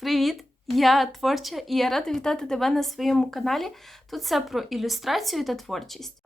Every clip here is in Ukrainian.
Привіт! Я творча і я рада вітати тебе на своєму каналі. Тут все про ілюстрацію та творчість.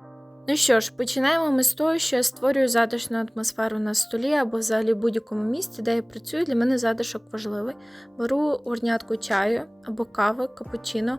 Ну що ж, починаємо ми з того, що я створюю затишну атмосферу на столі або взагалі будь-якому місці, де я працюю. Для мене затишок важливий. Беру горнятку чаю або кави, капучино.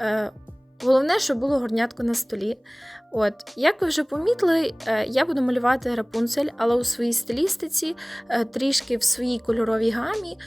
Е, Головне, щоб було горнятко на столі. От, як ви вже помітили, е, я буду малювати рапунцель, але у своїй стилістиці, е, трішки в своїй кольоровій гамі.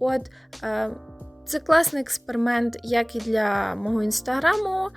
От, е, це класний експеримент як і для мого інстаграму,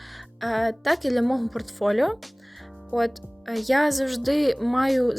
е, так і для мого портфоліо. От, е, я завжди маю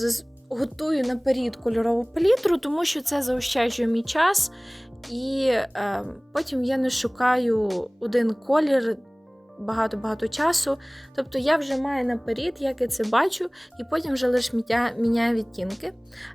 готую наперед кольорову палітру, тому що це заощаджує мій час, і е, потім я не шукаю один колір багато-багато часу. Тобто я вже маю наперед, як я це бачу, і потім вже лише міняю відтінки.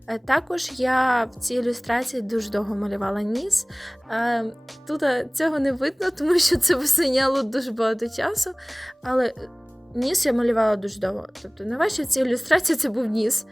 Е, Також я в цій ілюстрації дуже довго малювала ніс. Е, Тут е, цього не видно, тому що це зайняло дуже багато часу. Але ніс я малювала дуже довго. Тобто, на вашій цій ілюстрації це був ніс.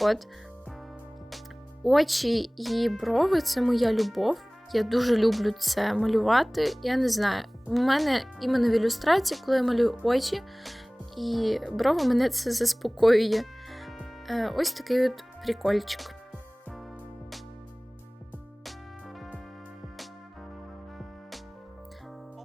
От. Очі і брови це моя любов. Я дуже люблю це малювати. Я не знаю. У мене іменно в ілюстрації, коли я малюю очі і брови, мене це заспокоює. Е, Ось такий от прикольчик.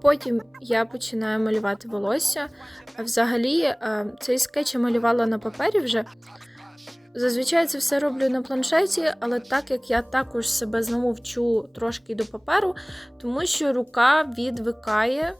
Потім я починаю малювати волосся. Взагалі, е, цей скетч я малювала на папері вже. Зазвичай це все роблю на планшеті, але так як я також себе знову вчу трошки до паперу, тому що рука відвикає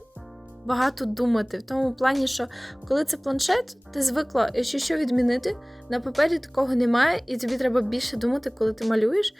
багато думати. В тому плані, що коли це планшет, ти звикла, якщо що відмінити, на папері такого немає, і тобі треба більше думати, коли ти малюєш.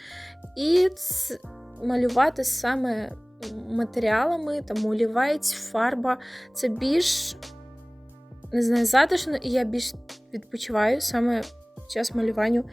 І малювати саме матеріалами, там олівець, фарба це більш не знаю, затишно, і я більш відпочиваю саме під час малювання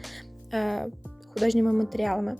е, художніми матеріалами.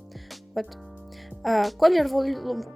От. Е, колір,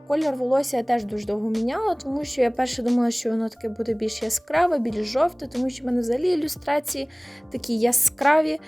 колір волосся я теж дуже довго міняла, тому що я перше думала, що воно таке буде більш яскраве, більш жовте, тому що в мене взагалі ілюстрації такі яскраві.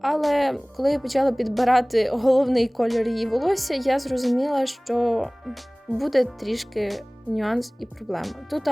Але коли я почала підбирати головний колір її волосся, я зрозуміла, що буде трішки нюанс і проблема. Тут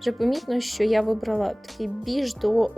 вже помітно, що я вибрала такий більш до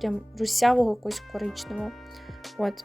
прям русявого якогось коричневого. От.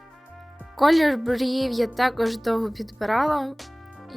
Колір брів я також довго підбирала.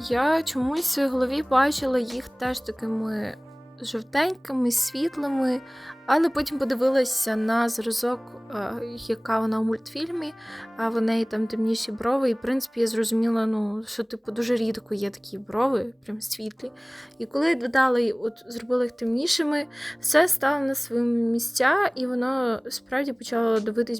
Я чомусь в голові бачила їх теж такими жовтенькими, світлими, але потім подивилася на зразок, е, яка вона у мультфільмі, а в неї там темніші брови. І в принципі я зрозуміла, ну, що типу дуже рідко є такі брови, прям світлі. І коли я додала і от зробила їх темнішими, все стало на свої місця, і воно справді почало дивитись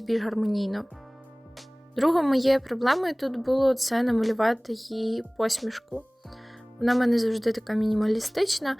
більш гармонійно. Другою моєю проблемою тут було це намалювати її посмішку. Вона в мене завжди така мінімалістична,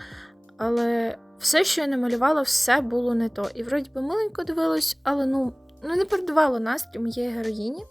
але все, що я намалювала, все було не то. І вроді би миленько дивилось, але ну, ну не передавало настрій моєї героїні.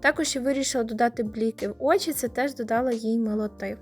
Також я вирішила додати бліки в очі, це теж додала їй милоти.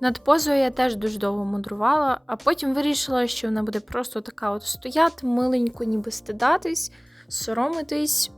Над позою я теж дуже довго мудрувала, а потім вирішила, що вона буде просто така от стояти, миленько, ніби стидатись, соромитись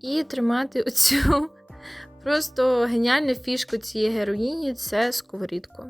і тримати оцю просто геніальну фішку цієї героїні це сковорідку.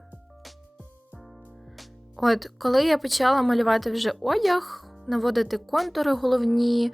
От, коли я почала малювати вже одяг, наводити контури головні,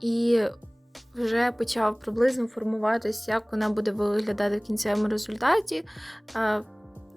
і вже почав приблизно формуватись, як вона буде виглядати в кінцевому результаті.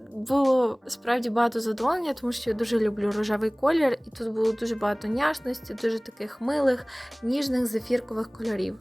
Було справді багато задоволення, тому що я дуже люблю рожевий колір, і тут було дуже багато няшності, дуже таких милих, ніжних зефіркових кольорів.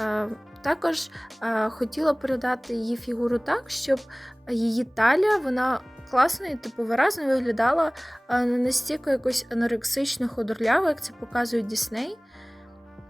Е, Також е, хотіла передати її фігуру так, щоб її талія вона класно і типу виразно виглядала е, не настільки якось анорексично худорляво, як це показує Дісней.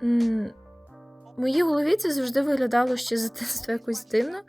В моїй голові це завжди виглядало ще з дитинства якось дивно.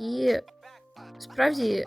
І справді,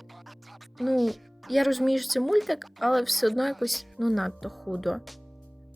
ну, я розумію, що це мультик, але все одно якось ну, надто худо.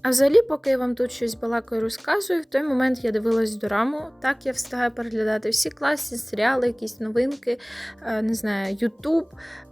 А взагалі, поки я вам тут щось балакаю розказую, в той момент я дивилась дораму. Так я встигаю переглядати всі класні серіали, якісь новинки, е, не знаю, Ютуб.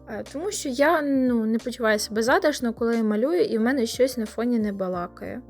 Е, Тому що я ну, не почуваю себе затишно, коли я малюю, і в мене щось на фоні не балакає.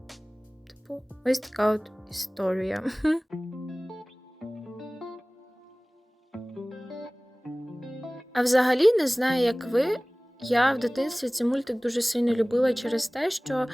Типу, ось така от історія. А взагалі не знаю, як ви. Я в дитинстві цей мультик дуже сильно любила через те, що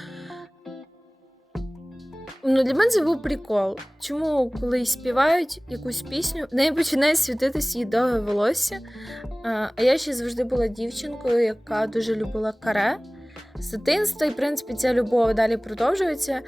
ну, для мене це був прикол. Чому, коли співають якусь пісню, в неї починає світитись її довге волосся. А я ще завжди була дівчинкою, яка дуже любила каре з дитинства, і в принципі ця любов далі продовжується.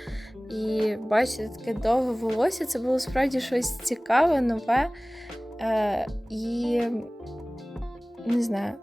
І бачите, таке довге волосся це було справді щось цікаве, нове. Е, І не знаю,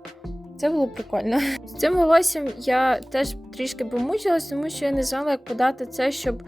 це було прикольно. З цим волоссям я теж трішки помучилась, тому що я не знала, як подати це, щоб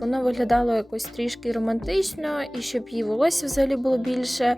воно виглядало якось трішки романтично, і щоб її волосся взагалі було більше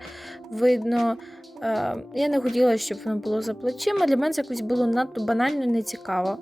видно. Е, Я не хотіла, щоб воно було за плечима. Для мене це якось було надто банально нецікаво.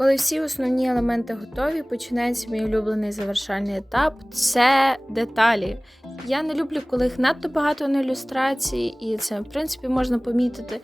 Коли всі основні елементи готові, починається мій улюблений завершальний етап це деталі. Я не люблю, коли їх надто багато на ілюстрації, і це, в принципі, можна помітити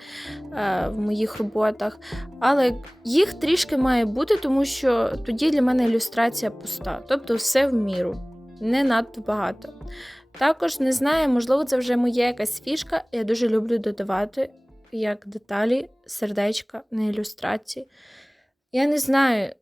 е, в моїх роботах. Але їх трішки має бути, тому що тоді для мене ілюстрація пуста, тобто все в міру, не надто багато. Також не знаю, можливо, це вже моя якась фішка. Я дуже люблю додавати як деталі, сердечка на ілюстрації. Я не знаю,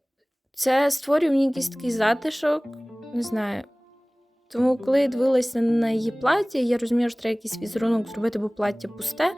це створює мені якийсь такий затишок, не знаю. Тому, коли я дивилася на її плаття, я розуміла, що треба якийсь візерунок зробити, бо плаття пусте.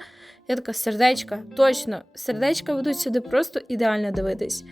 Я така сердечка, точно, сердечка ведуть сюди просто ідеально дивитись.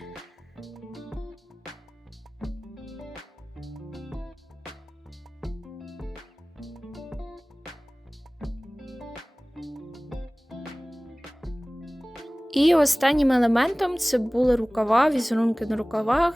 І останнім елементом це були рукава, візерунки на рукавах.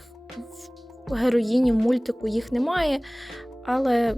В героїні в мультику їх немає, але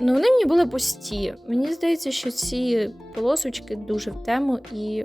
ну, вони мені були пусті. Мені здається, що ці полосочки дуже в тему і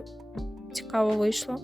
цікаво вийшло.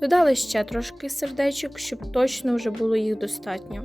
Додали ще трошки сердечок, щоб точно вже було їх достатньо.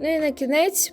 Ну і на кінець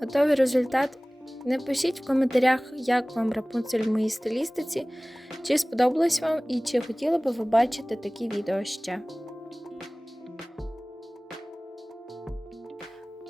готовий результат. Напишіть в коментарях, як вам Рапунцель в моїй стилістиці, чи сподобалось вам і чи хотіли би ви бачити такі відео ще.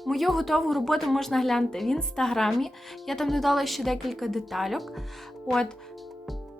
Мою готову роботу можна глянути в інстаграмі. Я там додала ще декілька детальок. От,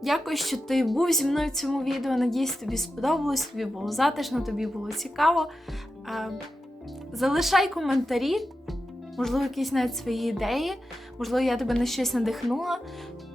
дякую, що ти був зі мною в цьому відео. Надіюсь, тобі сподобалось, тобі було затишно, тобі було цікаво. Залишай коментарі можливо, якісь навіть свої ідеї, можливо, я тебе на щось надихнула.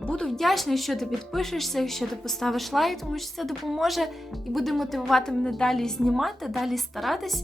Буду вдячна, якщо ти підпишешся, якщо ти поставиш лайк, тому що це допоможе і буде мотивувати мене далі знімати, далі старатись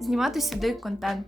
знімати сюди контент.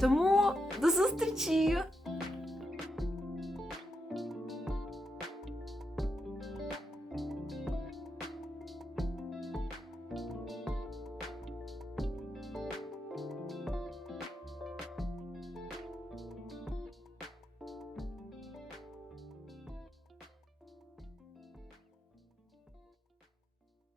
Тому до зустрічі!